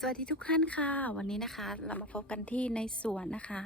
สวัสดีทุกท่านค่ะ วันนี้นะคะเรามาพบกันที่ในสวนนะคะ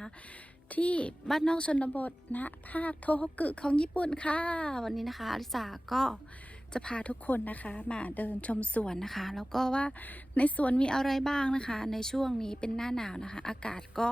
ที่บ้านนอกชนบทนะภาคโทโฮกุของญี่ปุ่นค่ะ วันนี้นะคะอลิสาก็จะพาทุกคนนะคะมาเดินชมสวนนะคะ แล้วก็ว่าในสวนมีอะไรบ้างนะคะ ในช่วงนี้เป็นหน้าหนาวนะคะ อากาศก็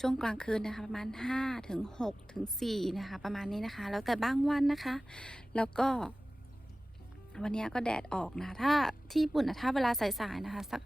ช่วงกลางคืนนะคะ ประมาณ5ถึง6ถึง4นะคะ ประมาณนี้นะคะ แล้วแต่บางวันนะคะ แล้วก็วันนี้ก็แดดออกนะ ถ้าที่ญี่ปุ่นนะถ้าเวลาสายๆนะคะ สัก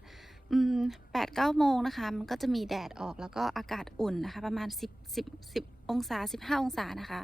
แปดเก้าโมงนะคะ มันก็จะมีแดดออกแล้วก็อากาศอุ่นนะคะ ประมาณสิบสิบสิบองศาสิบห้าองศานะคะ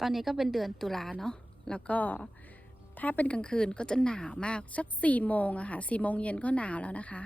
ตอนนี้ก็เป็นเดือนตุลาเนาะแล้วก็ถ้าเป็นกลางคืนก็จะหนาวมากสักสี่โมงอะค่ะสี่โมงเย็นก็หนาวแล้วนะคะ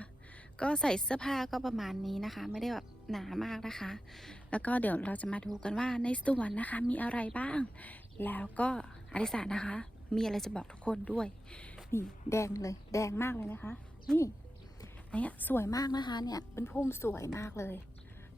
ก็ใส่เสื้อผ้าก็ประมาณนี้นะคะ ไม่ได้แบบหนามากนะคะ แล้วก็เดี๋ยวเราจะมาดูกันว่าในสวนนะคะ มีอะไรบ้าง แล้วก็อริสานะคะ มีอะไรจะบอกทุกคนด้วย นี่แดงเลย แดงมากเลยนะคะ นี่ อันเนี้ยสวยมากนะคะ เนี่ยเป็นพุ่มสวยมากเลย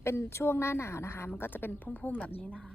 เป็นช่วงหน้าหนาวนะคะ มันก็จะเป็นพุ่มๆแบบนี้นะคะ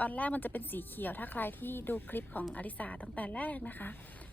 ตอนแรกมันจะเป็นสีเขียว ถ้าใครที่ดูคลิปของอลิสาตั้งแต่แรกนะคะ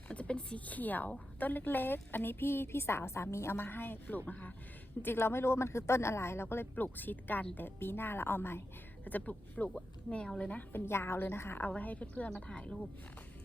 มันจะเป็นสีเขียวต้นเล็กๆ อันนี้พี่พี่สาวสามีเอามาให้ปลูกนะคะ จริงๆเราไม่รู้ว่ามันคือต้นอะไร เราก็เลยปลูกชิดกัน แต่ปีหน้าเราเอาใหม่เราจะปลูกปลูกแนวเลยนะ เป็นยาวเลยนะคะ เอาไว้ให้เพื่อนๆมาถ่ายรูป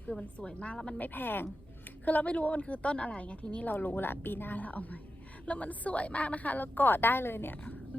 คือมันสวยมากแล้วมันไม่แพง คือเราไม่รู้ว่ามันคือต้นอะไรไง ทีนี้เรารู้ละปีหน้าเราเอาใหม่ แล้วมันสวยมากนะคะ แล้วกอดได้เลยเนี่ย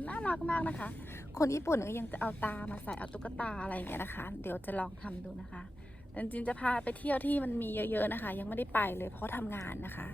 น่ารักมากนะคะ คนญี่ปุ่นก็ยังจะเอาตามาใส่เอาตุ๊กตาอะไรอย่างเงี้ยนะคะ เดี๋ยวจะลองทำดูนะคะแต่จริงจะพาไปเที่ยวที่มันมีเยอะๆนะคะ ยังไม่ได้ไปเลยเพราะทำงานนะคะ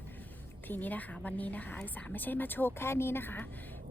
ทีนี้นะคะ วันนี้นะคะอลิสาไม่ใช่มาโชว์แค่นี้นะคะ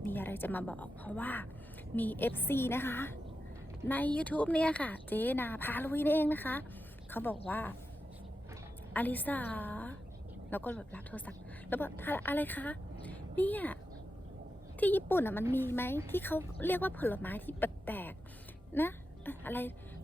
มีอะไรจะมาบอก เพราะว่ามี FC นะคะ ใน YouTube เนี่ยค่ะ เจนาพาลุยเองนะคะ เขาบอกว่าอลิสาแล้วก็แบบรับโทรศัพท์แล้วบอก"อะไรคะ เนี่ยที่ญี่ปุ่นอะมันมีไหมที่เขาเรียกว่าผลไม้ที่แปลกๆนะอะไร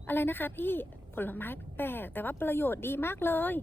อะไรนะคะพี่ผลไม้แปลกแต่ว่าประโยชน์ดีมากเลย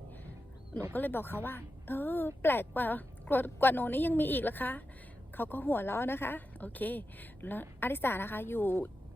หนูก็เลยบอกเขาว่า เออ แปลกกว่ากว่ากว่าหนูนี่ยังมีอีกเหรอคะเขาก็หัวเราะนะคะ โอเค แล้วอลิสานะคะ อยู่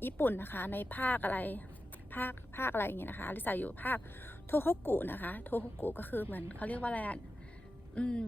ญี่ปุ่นนะคะ ในภาคอะไร ภาคภาคอะไรอย่างเงี้ยนะคะอลิสาอยู่ภาคโทโฮกุนะคะ โทโฮกุก็คือเหมือนเขาเรียกว่าอะไรอะอืม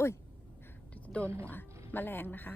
อุ้ย โดนหัวแมลงนะคะ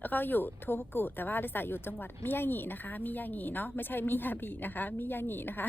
แล้วก็อยู่โทฮกุแต่ว่าลิสาอยู่จังหวัดมิยางินะคะมิยางิเนาะไม่ใช่มิยาบินะคะมิยางินะคะ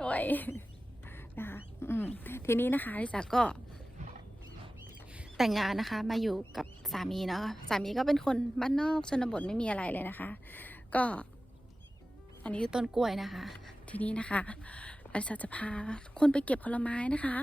โอ้ยนะคะอืมทีนี้นะคะลิสาก็ แต่งงานนะคะ มาอยู่กับสามีเนาะสามีก็เป็นคนบ้านนอกชนบทไม่มีอะไรเลยนะคะ ก็ อันนี้คือต้นกล้วยนะคะ ทีนี้นะคะ อลิซาจะพาคนไปเก็บผลไม้นะคะ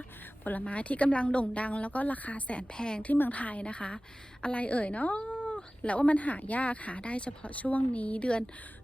ผลไม้ที่กำลังโด่งดัง แล้วก็ราคาแสนแพงที่เมืองไทยนะคะ อะไรเอ่ยเนาะแล้วว่ามันหายากหาได้เฉพาะช่วงนี้เดือน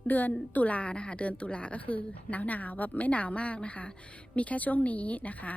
เดือนตุลานะคะ เดือนตุลาก็คือหนาวหนาวๆแบบไม่หนาวมากนะคะ มีแค่ช่วงนี้นะคะ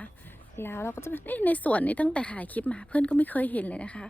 แล้วเราก็จะเอ๊ะในสวนนี้ตั้งแต่ถ่ายคลิปมาเพื่อนก็ไม่เคยเห็นเลยนะคะ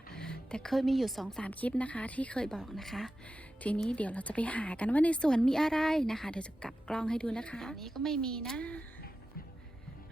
แต่เคยมีอยู่สองสามคลิปนะคะ ที่เคยบอกนะคะ ทีนี้เดี๋ยวเราจะไปหากันว่าในสวนมีอะไรนะคะ เดี๋ยวจะกลับกล้องให้ดูนะคะอันนี้ก็ไม่มีนะ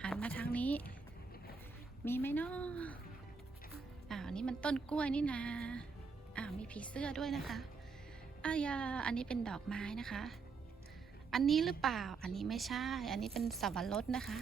หันมาทางนี้ มีไหมเนาะอ้าวนนี้มันต้นกล้วยนี่นาอ้าวมีผีเสื้อด้วยนะคะอายาอันนี้เป็นดอกไม้นะคะ อันนี้หรือเปล่า อันนี้ไม่ใช่ อันนี้เป็นสับปะรดนะคะ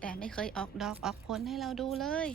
แต่ไม่เคยออกดอกออกผลให้เราดูเลย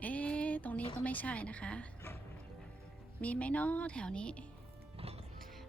เอ๊ะตรงนี้ก็ไม่ใช่นะคะ มีไหมเนาะแถวนี้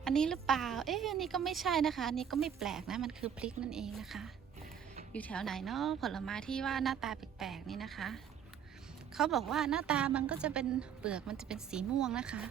อันนี้หรือเปล่า เอ๊ะอันนี้ก็ไม่ใช่นะคะอันนี้ก็ไม่แปลกนะ มันคือพริกนั่นเองนะคะ อยู่แถวไหนเนาะผลไม้ที่ว่าหน้าตาแปลกๆนี่นะคะ เขาบอกว่าหน้าตามันก็จะเป็นเปลือกมันจะเป็นสีม่วงนะคะ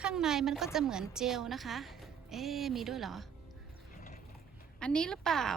ข้างในมันก็จะเหมือนเจลนะคะ เอ๊มีด้วยเหรอ อันนี้หรือเปล่า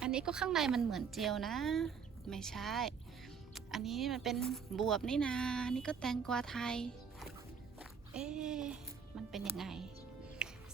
อันนี้ก็ข้างในมันเหมือนเจลนะ ไม่ใช่ อันนี้มันเป็นบวบนี่นา นี่ก็แตงกวาไทย เอ๊มันเป็นยังไง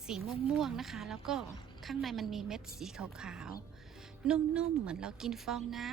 สีม่วงๆนะคะ แล้วก็ ข้างในมันมีเม็ดสีขาวๆ นุ่มๆ เหมือนเรากินฟองน้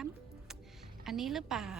ำ อันนี้หรือเปล่า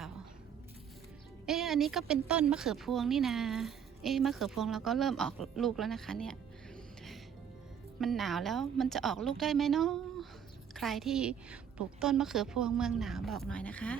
เอ๊อันนี้ก็เป็นต้นมะเขือพวงนี่นาเอ๊มะเขือพวงเราก็เริ่มออกลูกแล้วนะคะเนี่ย มันหนาวแล้วมันจะออกลูกได้ไหมเนาะ ใครที่ปลูกต้นมะเขือพวงเมืองหนาวบอกหน่อยนะคะ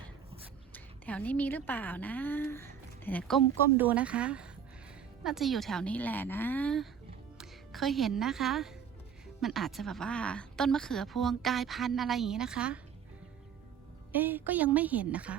แถวนี้มีหรือเปล่านะเดี๋ยวก้มๆดูนะคะ น่าจะอยู่แถวนี้แหละนะ เคยเห็นนะคะ มันอาจจะแบบว่าต้นมะเขือพวงกลายพันธุ์อะไรอย่างนี้นะคะ เอ๊ก็ยังไม่เห็นนะคะ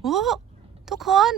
โอ้ทุกคน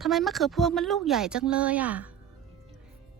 ทำไมมะเขือพวงมันลูกใหญ่จังเลยอะ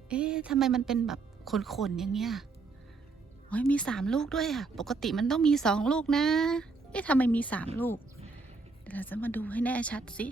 เอ๊ทำไมมันเป็นแบบขนๆอย่างเงี้ยโอ้ยมีสามลูกด้วยอะ ปกติมันต้องมีสองลูกนะ เอ๊ะทำไมมีสามลูก เดี๋ยวเราจะมาดูให้แน่ชัดสิ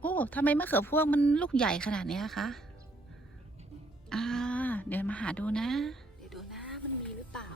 โอ้ทำไมมะเขือพวงมันลูกใหญ่ขนาดนี้คะอ่า เดี๋ยวมาหาดูนะ เดี๋ยวดูนะมันมีหรือเปล่า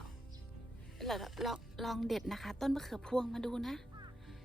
เราลองลองเด็ดนะคะ ต้นมะเขือพวงมาดูนะ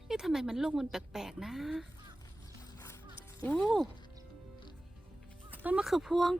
เอ๊ะทำไมมันลูกมันแปลกๆนะอู้ต้นมะเขือพวง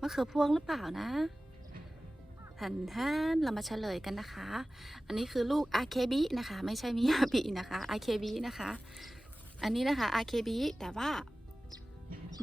มะเขือพวงหรือเปล่านะท่านท่านเรามาเฉลยกันนะคะ อันนี้คือลูกอาเคบินะคะ ไม่ใช่มิยาบินะคะอาเคบินะคะ อันนี้นะคะอาเคบิแต่ว่า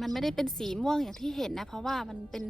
มันไม่ได้เป็นสีม่วงอย่างที่เห็นนะ เพราะว่ามันเป็น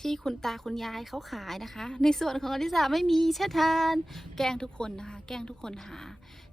ที่คุณตาคุณยายเขาขายนะคะ ในส่วนของอลิสาไม่มีเช่ทาน แกล้งทุกคนนะคะ แกล้งทุกคนหา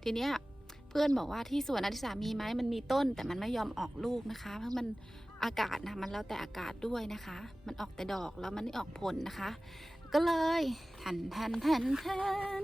ทีเนี้ยเพื่อนบอกว่าที่สวนอลิสามีไหมมันมีต้น แต่มันไม่ยอมออกลูกนะคะ เพราะมันอากาศนะมันแล้วแต่อากาศด้วยนะคะ มันออกแต่ดอกแล้วมันไม่ออกผลนะคะ ก็เลยทันทันทันทัน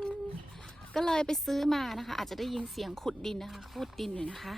ก็เลยไปซื้อมานะคะ อาจจะได้ยินเสียงขุดดินนะคะขุดดินอยู่นะคะ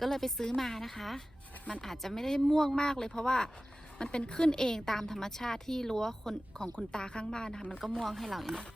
ก็เลยไปซื้อมานะคะ มันอาจจะไม่ได้ม่วงมากเลยเพราะว่า มันเป็นขึ้นเองตามธรรมชาติที่รั้วคนของคุณตาข้างบ้านนะคะ มันก็ม่วงให้เราอย่างนี้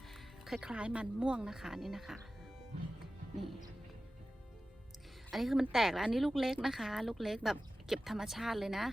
คล้าย ๆ มันม่วงนะคะนี่นะคะ นี่ อันนี้คือมันแตกแล้วอันนี้ลูกเล็กนะคะ ลูกเล็กแบบเก็บธรรมชาติเลยนะ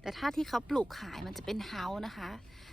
แต่ถ้าที่เขาปลูกขายมันจะเป็นเฮาส์นะคะ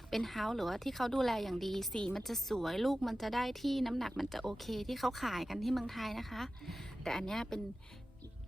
เป็นเฮาส์หรือว่าที่เขาดูแลอย่างดีสีมันจะสวยลูกมันจะได้ที่น้ำหนักมันจะโอเคที่เขาขายกันที่เมืองไทยนะคะ แต่อันนี้เป็น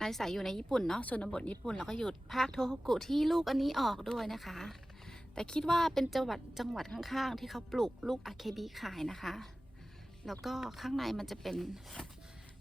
อาศัยอยู่ในญี่ปุ่นเนาะชนบทญี่ปุ่นแล้วก็อยู่ภาคโทโฮกุที่ลูกอันนี้ออกด้วยนะคะ แต่คิดว่าเป็นจังหวัดจังหวัดข้างๆ ที่เขาปลูกลูกอาเคบิขายนะคะ แล้วก็ข้างในมันจะเป็น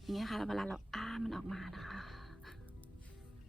อย่างเงี้ยค่ะเวลาเราอ้ามันออกมานะคะ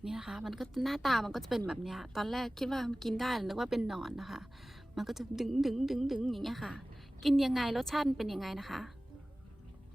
เนี่ยนะคะ มันก็หน้าตามันก็จะเป็นแบบเนี้ย ตอนแรกคิดว่ามันกินได้นึกว่าเป็นหนอนนะคะ มันก็จะดึงดึงดึงดึงอย่างเงี้ยค่ะ กินยังไงรสชาติเป็นยังไงนะคะ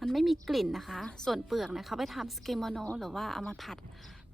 มันไม่มีกลิ่นนะคะ ส่วนเปลือกเนี่ยเขาไปทำสเกโมโนหรือว่าเอามาผัด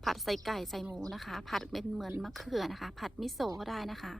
ผัดใส่ไก่ใส่หมูนะคะ ผัดเป็นเหมือนมะเขือนะคะ ผัดมิโซะก็ได้นะคะ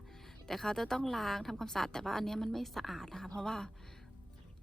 แต่เขาจะต้องล้างทำความสะอาดแต่ว่าอันนี้มันไม่สะอาดนะคะ เพราะว่า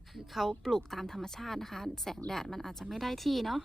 คือเขาปลูกตามธรรมชาตินะคะ แสงแดดมันอาจจะไม่ได้ที่เนาะ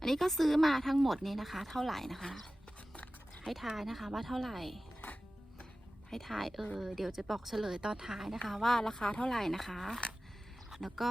อันนี้ก็ซื้อมาทั้งหมดนี้นะคะ เท่าไหร่นะคะ ให้ทายนะคะว่าเท่าไหร่ ให้ทายเออเดี๋ยวจะบอกเฉลยตอนท้ายนะคะ ว่าราคาเท่าไหร่นะคะ แล้วก็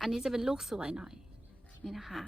อันนี้จะเป็นลูกสวยหน่อยนี่นะคะ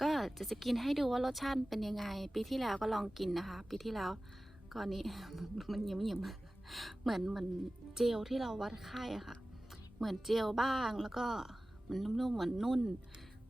ก็จะจะกินให้ดูว่ารสชาติเป็นยังไง ปีที่แล้วก็ลองกินนะคะ ปีที่แล้วก็อันนี้มันเยี่ยมเยี่ยมเหมือนเหมือนเจลที่เราวัดไข้อะค่ะ เหมือนเจลบ้างแล้วก็มันนุ่มๆเหมือนนุ่น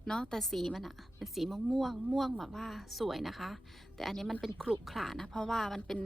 เนาะแต่สีมันอะเป็นสีม่วงม่วงม่วงแบบว่าสวยนะคะ แต่อันนี้มันเป็นขรุขระนะ เพราะว่ามันเป็น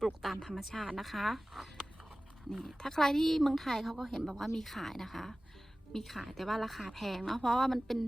ปลูกตามธรรมชาตินะคะนี่ถ้าใครที่เมืองไทยเขาก็เห็นบอกว่ามีขายนะคะ มีขายแต่ว่าราคาแพงเนาะเพราะว่ามันเป็น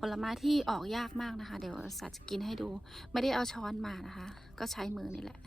ผลไม้ที่ออกยากมากนะคะ เดี๋ยวสัตว์จะกินให้ดู ไม่ได้เอาช้อนมานะคะ ก็ใช้มือนี่แหละ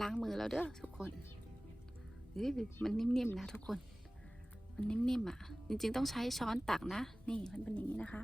ล้างมือแล้วเด้อทุกคนอุ๊ยมันนิ่มๆนะทุกคน มันนิ่มๆอะ จริงๆต้องใช้ช้อนตักนะ นี่มันเป็นอย่างนี้นะคะ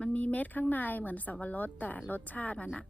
มันมีเม็ดข้างในเหมือนสับปะรดแต่รสชาติมันอะ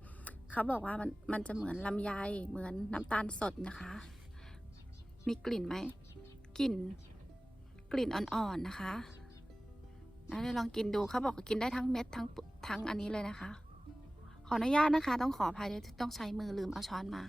เขาบอกว่ามันมันจะเหมือนลำไยเหมือนน้ำตาลสดนะคะ มีกลิ่นไหมกลิ่น กลิ่นอ่อนๆนะคะนะเดี๋ยวลองกินดูเขาบอกกินได้ทั้งเม็ดทั้งทั้งอันนี้เลยนะคะ ขออนุญาตนะคะ ต้องขออภัยด้วยที่ต้องใช้มือลืมเอาช้อนมา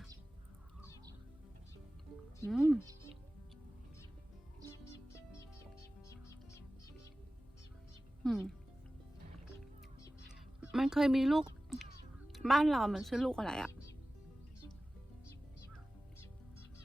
อืมอืมมันเคยมีลูกบ้านเรามันชื่อลูกอะไรอะ่ะ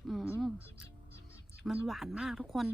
อืม มันหวานมากทุกคน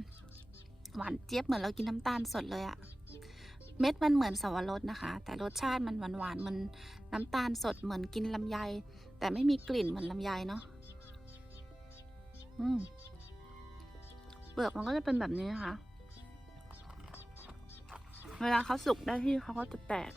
หวานเจี๊ยบเหมือนเรากินน้ำตาลสดเลยอะเม็ดมันเหมือนสวรสนะคะ แต่รสชาติมันหวานหวานเหมันน้ำตาลสดเหมือนกินลำไย แต่ไม่มีกลิ่นเหมือนลำไยเนาะอืมเปลือกมันก็จะเป็นแบบนี้นะคะ เวลาเขาสุกได้ที่เขาก็จะแตก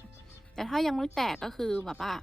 แต่ถ้ายังไม่แตกก็คือแบบว่า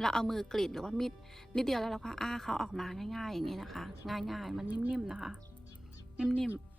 เราเอามือกรีดหรือว่ามีดนิดเดียวแล้วเราก็อ้าเขาออกมาง่าย ๆ อย่างนี้นะคะ ง่าย ๆ มันนิ่มๆนะคะ นิ่มๆ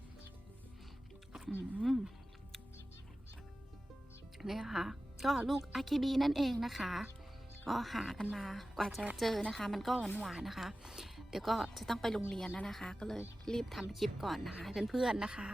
นี่นะคะ ก็ลูกอาคิบีนั่นเองนะคะ ก็หากันมากว่าจะเจอนะคะ มันก็หวานๆนะคะ เดี๋ยวก็จะต้องไปโรงเรียนแล้วนะคะ ก็เลยรีบทำคลิปก่อนนะคะเพื่อนๆนะคะ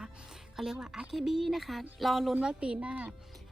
เขาเรียกว่า RKB นะคะ รอลุ้นว่าปีหน้า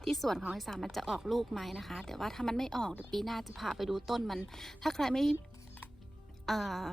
ที่สวนของไอสามันจะออกลูกไหมนะคะ แต่ว่าถ้ามันไม่ออกเดี๋ยวปีหน้าจะพาไปดูต้นมัน ถ้าใครไม่เอ่อ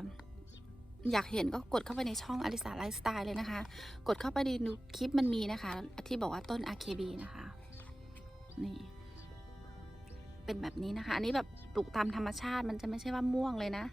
อยากเห็นก็กดเข้าไปในช่องอลิสาไลฟ์สไตล์เลยนะคะ กดเข้าไปดูคลิปมันมีนะคะ ที่บอกว่าต้น RKB นะคะ นี่ เป็นแบบนี้นะคะ อันนี้แบบปลูกตามธรรมชาติมันจะไม่ใช่ว่าม่วงเลยนะ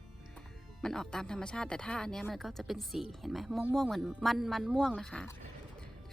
มันออกตามธรรมชาติแต่ถ้าอันเนี้ยมันก็จะเป็นสีเห็นไหมม่วงม่วงๆเหมือนมันมันม่วงนะคะ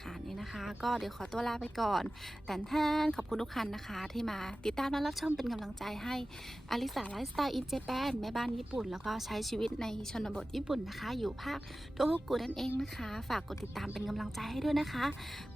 ค่ะนี่นะคะ ก็เดี๋ยวขอตัวลาไปก่อน แต่ท่านขอบคุณทุกท่านนะคะ ที่มาติดตามและรับชมเป็นกำลังใจให้อลิสาไลฟ์สไตล์อินเจแปนแม่บ้านญี่ปุ่น แล้วก็ใช้ชีวิตในชนบทญี่ปุ่นนะคะ อยู่ภาคโทโฮกุนั่นเองนะคะ ฝากกดติดตามเป็นกำลังใจให้ด้วยนะคะ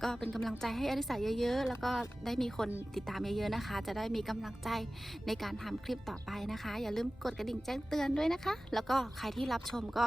ก็เป็นกำลังใจให้อลิสาเยอะๆ แล้วก็ได้มีคนติดตามเยอะๆนะคะ จะได้มีกำลังใจในการทำคลิปต่อไปนะคะ อย่าลืมกดกระดิ่งแจ้งเตือนด้วยนะคะ แล้วก็ใครที่รับชมก็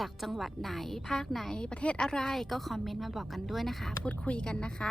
จากจังหวัดไหนภาคไหนประเทศอะไรก็คอมเมนต์มาบอกกันด้วยนะคะพูดคุยกันนะคะ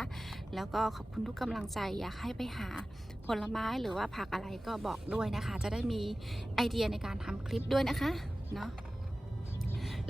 แล้วก็ขอบคุณทุกกำลังใจอยากให้ไปหาผลไม้หรือว่าผักอะไรก็บอกด้วยนะคะ จะได้มีไอเดียในการทำคลิปด้วยนะคะเนาะ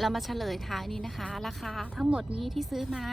เรามาเฉลยท้ายนี้นะคะ ราคาทั้งหมดนี้ที่ซื้อมา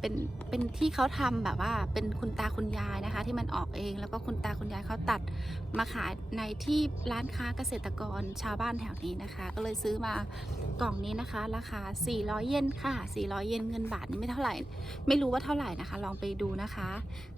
เป็นเป็นที่เขาทำแบบว่าเป็นคุณตาคุณยายนะคะ ที่มันออกเองแล้วก็คุณตาคุณยายเขาตัดมาขายในที่ร้านค้าเกษตรกรชาวบ้านแถวนี้นะคะ ก็เลยซื้อมากล่องนี้นะคะ ราคา 400 เยนค่ะ 400 เยนเงินบาทนี่ไม่เท่าไหร่ ไม่รู้ว่าเท่าไหร่นะคะ ลองไปดูนะคะ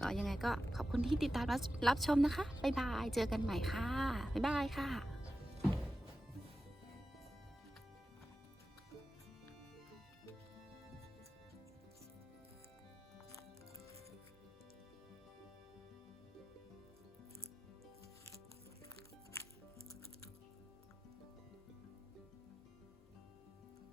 ก็ยังไงก็ขอบคุณที่ติดตามรับรับชมนะคะบ๊ายบายเจอกันใหม่ค่ะบ๊ายบายค่ะ